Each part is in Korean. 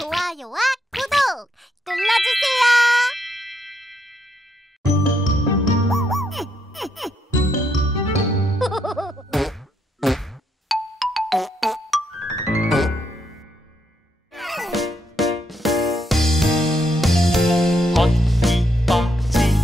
좋아요와 구독 눌러주세요.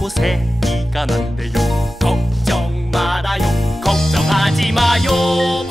새이가 난대요. 걱정 말아요. 걱정하지 마요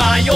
마요.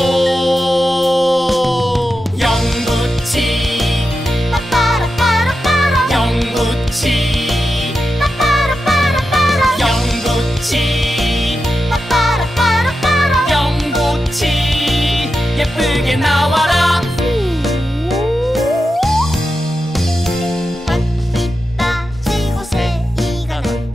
영구치. 빠빠라빠라빠라. 영구치. 빠빠라빠라빠라. 영구치. 빠빠라빠라빠라. 영구치. 예쁘게 나와라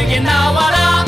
예쁘게 나와라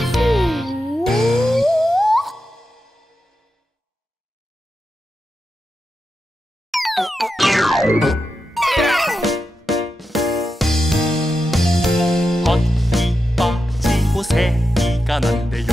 헛이 빠지고 새이가 난대요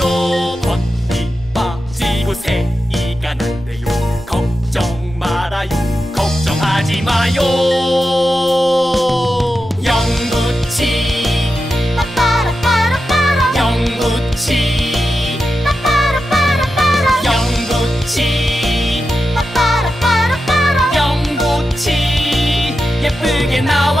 now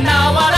Now I.